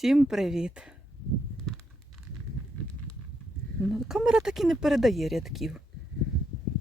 Всім привіт. Ну, камера так і не передає рядків.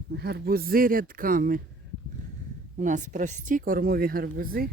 Гарбузи рядками. У нас прості кормові гарбузи.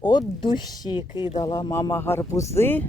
От душі кидала мама гарбузи.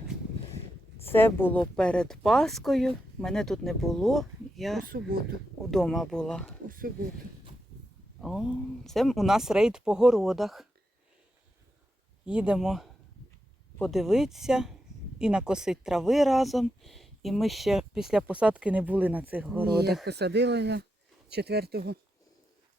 Це було перед Паскою. Мене тут не було. Я У суботу. вдома була. У суботу. О, це у нас рейд по городах. Їдемо подивитися і накосити трави разом. І ми ще після посадки не були на цих городах. як посадила я 4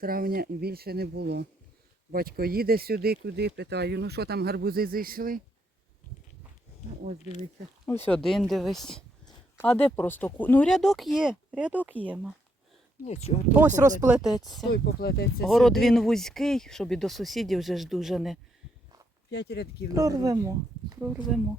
травня і більше не було. Батько їде сюди, куди, питаю, ну що там гарбузи зійшли? Ось дивіться. Ось один дивись. А де просто ку... Ну, рядок є, рядок є. ма. Нічого. той Ось поплете- розплететься. Той поплететься. Город сюди. він вузький, щоб і до сусідів вже ж дуже не П'ять рядків. прорвемо. Прорвемо.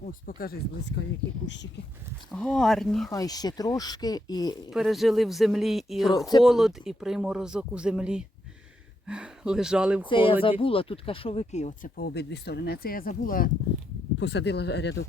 Ось покажи зблизька, які кущики. Гарні. Хай ще трошки і Пережили в землі і Про- це- холод, і приморозок у землі. Лежали в Це я холоді. забула, тут кашовики оце по обидві сторони. А Це я забула, посадила рядок.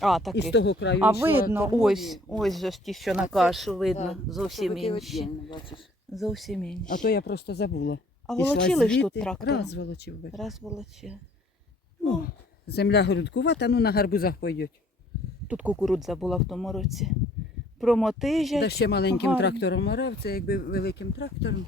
А, І таки. з того краю А видно, ось, ось же ж ті, що А на це- кашу видно. Да, Зовсім інші. віддільно, бачиш. Зовсім інші. А то я просто забула. А волочили ж тут трактором? Раз волочив би. Раз волочили. Ну, земля грудкувата, ну на гарбузах пойдуть. Тут кукурудза була в тому році. Промотижать. Да ще маленьким гарні. трактором орав, це якби великим трактором.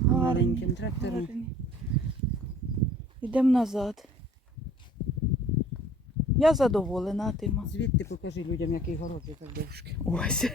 Гарні, маленьким трактором. гарні. Йдемо назад. Я задоволена тима. Звідти покажи людям, який город є завдовжки. Ось.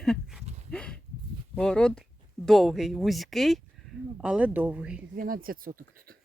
Город довгий, вузький, Ну, але довгий. 12 соток тут.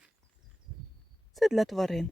Це для тварин.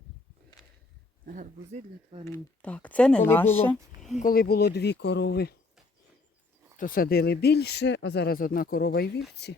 Гарбузи для тварин. Так, це не Коли наше. було- Коли було дві корови, то садили більше, а зараз одна корова і вівці.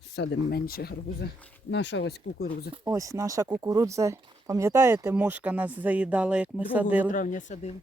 Садимо менше гарбуза. Наша ось кукуруза. Ось наша кукурудза. Пам'ятаєте, мошка нас заїдала, як ми 2 садили. травня садили.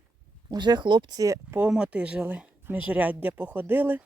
Уже хлопці помотижили, міжряддя походили.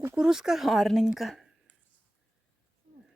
Кукурузка гарненька.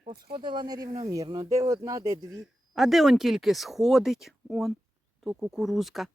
Посходила нерівномірно. Де одна, де дві. А де он тільки сходить, он, то кукурузка.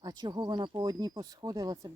А чого вона по одній посходила? Це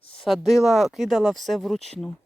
Садила, кидала все вручну.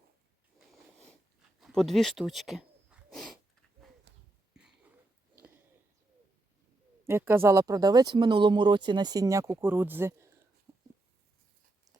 По дві штучки. Як казала продавець в минулому році насіння кукурудзи.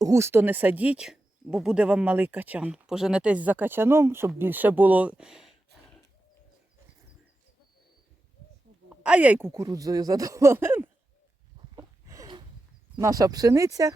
Густо не садіть, бо буде вам малий качан. Поженетесь за качаном, щоб більше було. А я й кукурудзою задоволена. Наша пшениця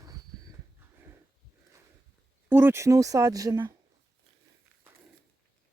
уручну саджена.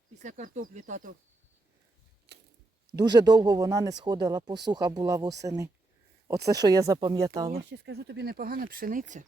після картоплі тато. Дуже довго вона не сходила, посуха була восени. Оце, що я запам'ятала. Я ще скажу тобі непогана пшениця.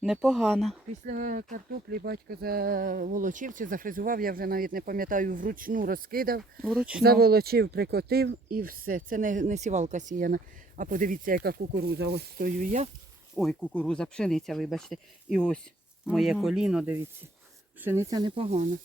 Непогана. Після картоплі батько заволочив чи зафризував, я вже навіть не пам'ятаю, вручну розкидав. Вручну. Заволочив, прикотив і все. Це не, не сівалка сіяна. А подивіться, яка кукуруза. Ось стою я. Ой, кукуруза, пшениця, вибачте. І ось моє Ага. коліно, дивіться. Пшениця непогана.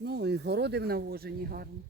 Ну і городи в навожені гарні.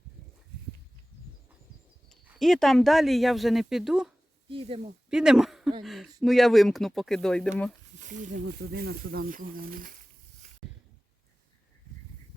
І там далі я вже не піду. Підемо, Підемо. звісно. Ну я вимкну, поки дойдемо. Підемо туди на суданку. глянемо.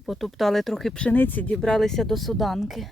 Потоптали трохи пшениці, дібралися до суданки.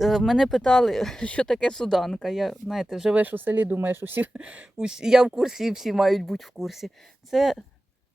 Е, Мене питали, що таке суданка. Я, знаєте, живеш у селі, думаєш, усі, усі, я в курсі, і всі мають бути в курсі. Це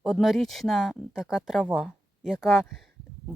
однорічна така трава, яка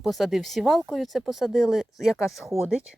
посадив сівалкою, це посадили, яка сходить,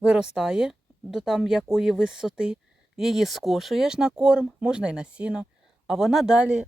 виростає до там якої висоти, її скошуєш на корм, можна і на сіно, а вона далі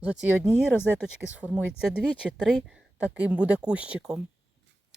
з оцієї однієї розеточки сформується дві чи три, таким буде кущиком,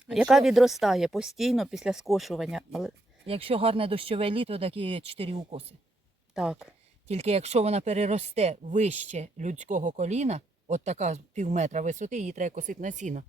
яка Якщо- відростає постійно після скошування. Але Якщо гарне дощове літо, такі чотири укоси. так, Тільки якщо вона переросте вище людського коліна, от така пів метра висоти, її треба косити на сіно.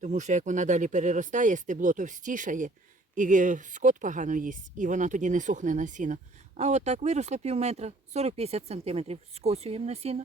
Тому що як вона далі переростає, стебло товстішає, і е, скот погано їсть, і вона тоді не сохне на сіно. А от так виросло пів метра, 40-50 сантиметрів, скосюємо на сіно,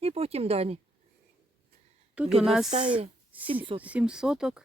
і потім далі. Тут у нас відростає 7 сім соток.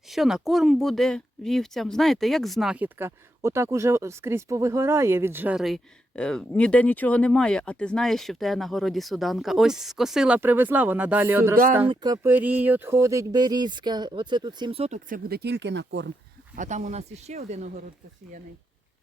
Що на корм буде вівцям? Знаєте, як знахідка. Отак уже скрізь повигорає від жари, е, ніде нічого немає, а ти знаєш, що в тебе на городі суданка. Ну, Ось скосила, привезла, вона далі одростає. Суданка, період, ходить берізка. Оце тут 7 соток, це буде тільки на корм. А там у нас іще один огород посіяний.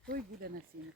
Той буде на сіно.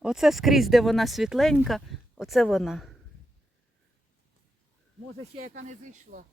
Оце скрізь, де вона світленька, оце вона. Може ще яка не зійшла.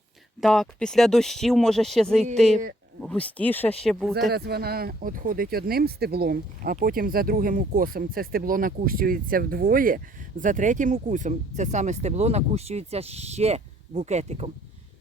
Так, після дощів може ще зайти, І густіше ще бути. Зараз вона відходить одним стеблом, а потім за другим укосом це стебло накущується вдвоє, за третім укусом це саме стебло накущується ще букетиком.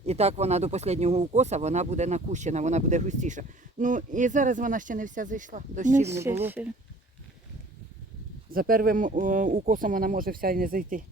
І так вона до останнього укоса вона буде накущена, вона буде густіша. Ну і зараз вона ще не вся зайшла, дощів не ще- було. ще. За первим укосом вона може вся й не зайти.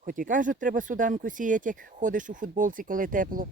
Хоч і кажуть, треба суданку сіяти, як ходиш у футболці, коли тепло.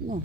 Ну,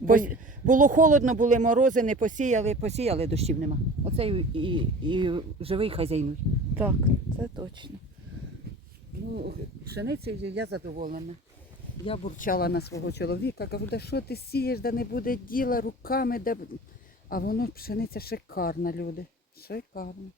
Бо Було холодно, були морози, не посіяли, посіяли, дощів нема. Оце і, і, і живий хазяйнуй. Так, це точно. Ну, пшеницею я задоволена. Я бурчала на свого чоловіка, кажу, да що ти сієш, да не буде діла руками, да... б-». а воно пшениця шикарна, люди. Шикарна.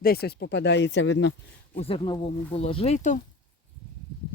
Десь ось попадається, видно, у зерновому було жито,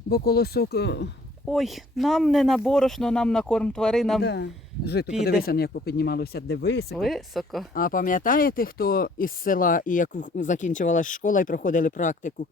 бо колосок. е, Ой, нам не на борошно, нам на корм тваринам да, жито, піде. подивися, як попіднімалося, де високо. високо. А пам'ятаєте, хто із села, і як закінчувалася школа і проходили практику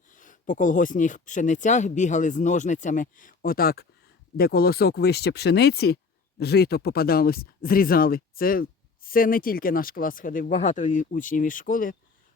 по колгосніх пшеницях, бігали з ножницями, отак, де колосок вище пшениці, жито попадалось, зрізали. Це, це не тільки наш клас ходив, багато учнів із школи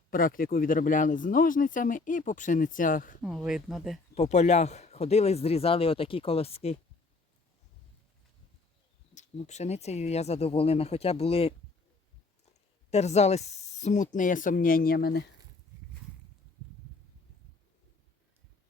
практику відробляли з ножницями і по пшеницях, видно де. по полях ходили, зрізали отакі колоски. Ну, пшеницею я задоволена, хоча були терзали смутні сумніння мене.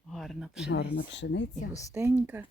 Гарна пшениця. Гарна І пшениця. густенька.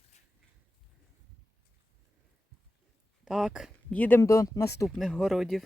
Так, їдемо до наступних городів.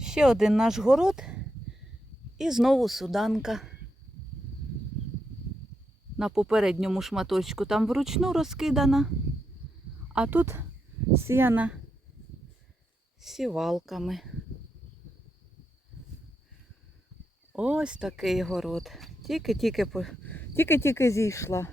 Ще один наш город і знову суданка. На попередньому шматочку там вручну розкидана, а тут сіяна сівалками. Ось такий город. Тільки-тільки тільки-тільки зійшла.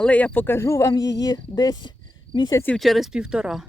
Але я покажу вам її десь місяців через півтора.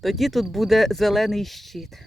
Тоді тут буде зелений щит.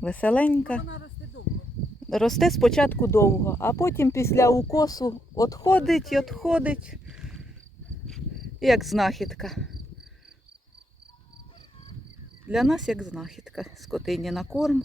Веселенька. Вона росте довго. Росте спочатку довго, а потім після укосу отходить, отходить, як знахідка. Для нас як знахідка. Скотині на корм,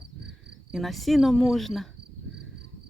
і на сіно можна.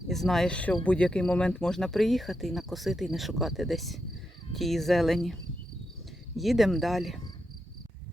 І знаєш, що в будь-який момент можна приїхати і накосити, і не шукати десь тієї зелені. Їдемо далі.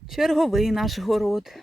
Черговий наш город.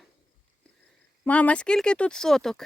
Мама, скільки тут соток?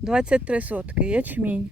23 сотки, ячмінь.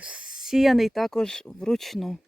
Сіяний також вручну.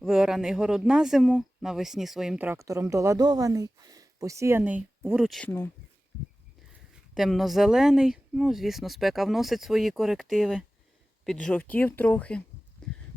Виораний город на зиму, навесні своїм трактором доладований, посіяний вручну. Темно-зелений, ну, звісно, спека вносить свої корективи, піджовтів трохи.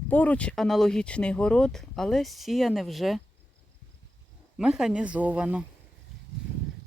Поруч аналогічний город, але сіяне вже механізовано.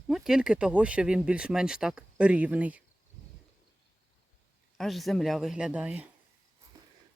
Ну, тільки того, що він більш-менш так рівний. Аж земля виглядає.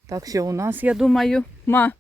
Так що у нас, я думаю, ма,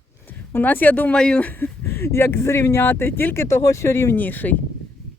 у нас, я думаю, як зрівняти, тільки того, що рівніший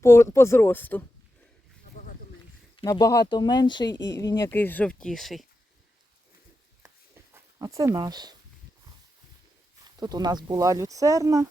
по, по зросту. Набагато менший і він якийсь жовтіший. А це наш. Тут у нас була люцерна.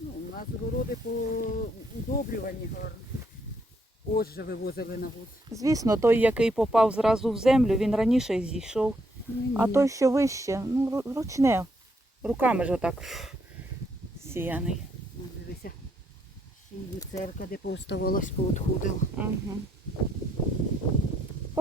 Ну, у нас городи по удобрюванні гарно. Ось же вивозили на вуз. Звісно, той, який попав зразу в землю, він раніше зійшов. А той, що вище, ну, ру- ручне. Руками ж отак сіяний. Ну, Дивися. Ще й люцерка, де поставалась, поотходила. Угу.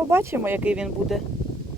Побачимо, який він буде.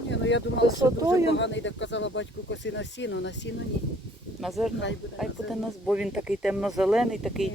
Ні, ну я думала, що дуже Висотою? поганий, як казала батько, коси на сіно, на сіно ні. На зерно. Хай буде Хай на буде зерно. нас, бо він такий темно-зелений, такий,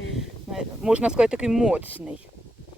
е, можна сказати, такий моцний.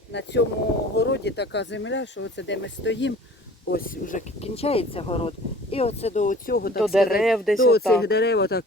На цьому городі така земля, що оце де ми стоїмо, ось вже кінчається город. І оце до цього До дерев десь до отак. цих дерев, отак.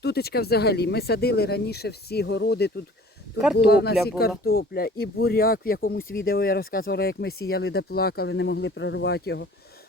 Тутечка взагалі. Ми садили раніше всі городи. Тут, тут була Картопля в нас і була. картопля, і буряк в якомусь відео я розказувала, як ми сіяли, де плакали, не могли прорвати його.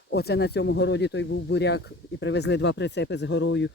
Оце на цьому городі той був буряк, і привезли два прицепи з горою.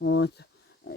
От.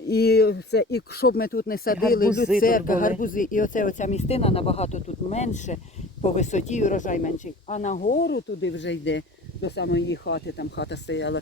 І це, і щоб ми тут не садили, люцерка, гарбузи. І оце оця містина набагато тут менше, по висоті урожай менший. А нагору туди вже йде, до самої хати, там хата стояла.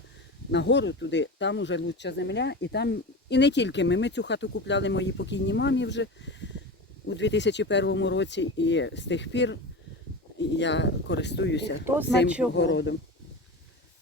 Нагору туди, там уже лучша земля, і там, і не тільки ми. Ми цю хату купляли моїй покійній мамі вже у 2001 році, і з тих пір я користуюся хто цим чого? городом.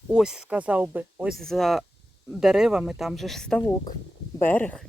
Ось сказав би, ось за деревами там же ж ставок, берег.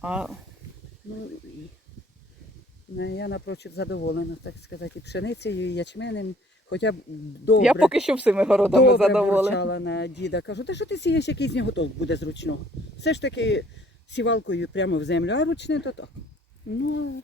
А Ну, я напрочуд задоволена, так сказати, і пшеницею, і ячменем. Хоча б добре, я поки що всіми городами добре задоволена. на діда. Кажу, та що ти сієш, який з нього толк буде зручного? Все ж таки сівалкою прямо в землю, а ручне то так. Ну,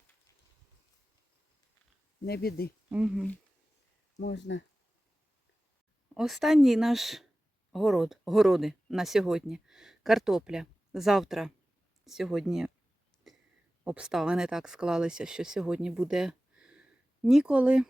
не біди, Угу. можна. Останній наш город, городи на сьогодні. Картопля. Завтра, сьогодні обставини так склалися, що сьогодні буде ніколи,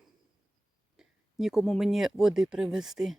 нікому мені води привезти.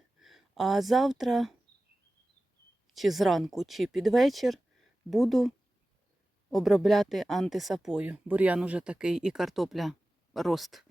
А завтра, чи зранку, чи під вечір буду обробляти антисапою. Бур'ян уже такий і картопля рост,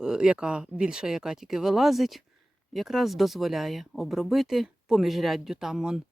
е, яка більша, яка тільки вилазить якраз дозволяє обробити по міжряддю там он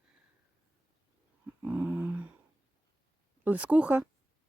лискуха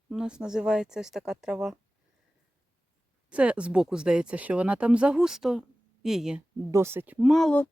у нас називається ось така трава. Це збоку здається, що вона там загусто, її досить мало.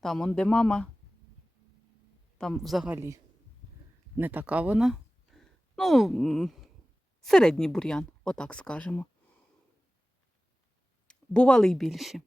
Там он де мама, там взагалі не така вона. Ну, середній бур'ян, отак скажемо. Бували й більші.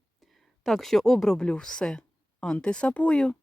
Так що оброблю все антисапою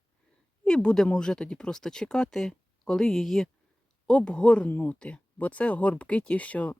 і будемо вже тоді просто чекати, коли її обгорнути. Бо це горбки ті, що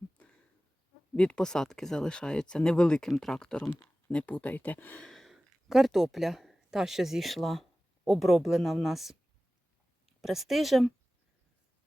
від посадки залишаються невеликим трактором, не путайте. Картопля, та, що зійшла, оброблена в нас престижем,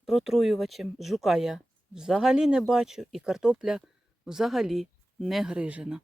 протруювачем. Жука я взагалі не бачу, і картопля взагалі не грижена.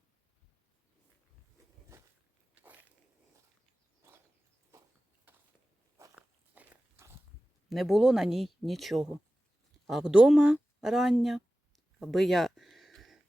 не було на ній нічого. А вдома рання, аби я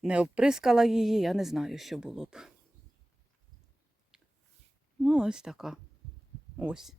не обприскала її, я не знаю, що було б. Ну, ось така. Ось.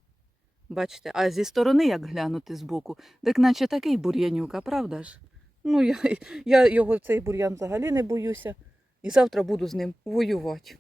Бачите, а зі сторони, як глянути збоку, так наче такий бур'янюка, правда ж? Ну, я, я його цей бур'ян взагалі не боюся. І завтра буду з ним воювати.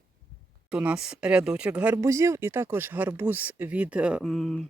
Тут у нас рядочок гарбузів і також гарбуз від е, м,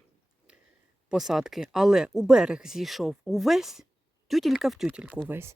посадки. Але у берег зійшов увесь, тютілька в тютільку весь.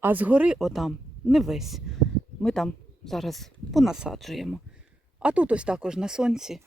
А згори отам не весь. Ми там зараз понасаджуємо. А тут ось також на сонці.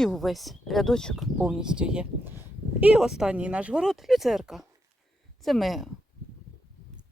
І увесь рядочок повністю є. І останній наш город люцерка. Це ми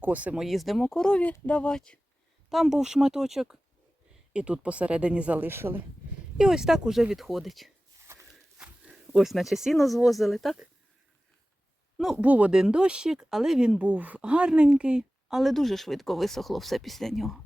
косимо, їздимо корові давати. Там був шматочок. І тут посередині залишили. І ось так уже відходить. Ось наче сіно звозили, так? Ну, був один дощик, але він був гарненький, але дуже швидко висохло все після нього.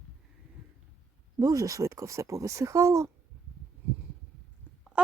Дуже швидко все повисихало.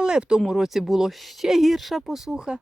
Але в тому році було ще гірша посуха,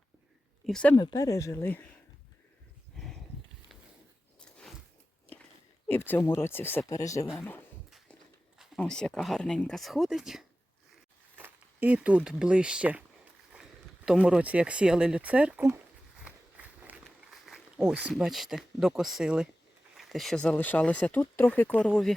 і все ми пережили. І в цьому році все переживемо. Ось яка гарненька сходить. І тут ближче в тому році, як сіяли люцерку. Ось, бачите, докосили те, що залишалося тут трохи корові.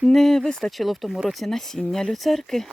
Не вистачило в тому році насіння люцерки.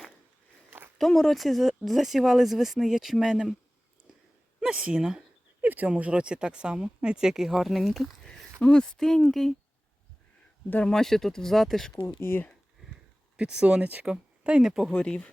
Тому році засівали з весни ячменем. Насіна. І в цьому ж році так само. Ось який гарненький, густенький. Дарма що тут в затишку і під сонечком. Та й не погорів.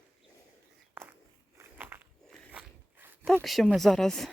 Так що ми зараз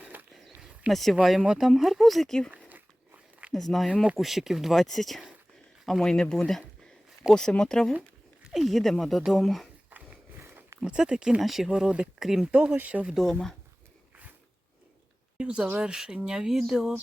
насіваємо там гарбузиків. Не знаю, мо кущиків 20, а й не буде. Косимо траву і їдемо додому. Оце такі наші городи, крім того, що вдома. І в завершення відео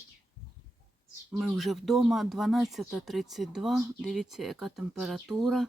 ми вже вдома 12.32. Дивіться, яка температура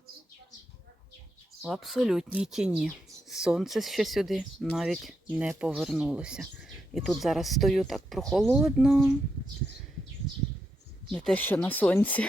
в абсолютній тіні. Сонце ще сюди навіть не повернулося. І тут зараз стою так прохолодно. Не те, що на сонці.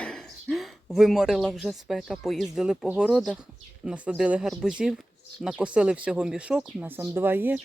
Виморила вже спека, поїздили по городах, насадили гарбузів, накосили всього мішок, у нас он два є.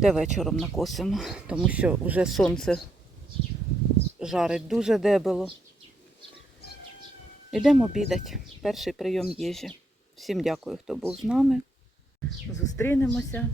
Те вечором накосимо, тому що вже сонце жарить дуже дебело. Йдемо обідати. Перший прийом їжі. Всім дякую, хто був з нами. Зустрінемося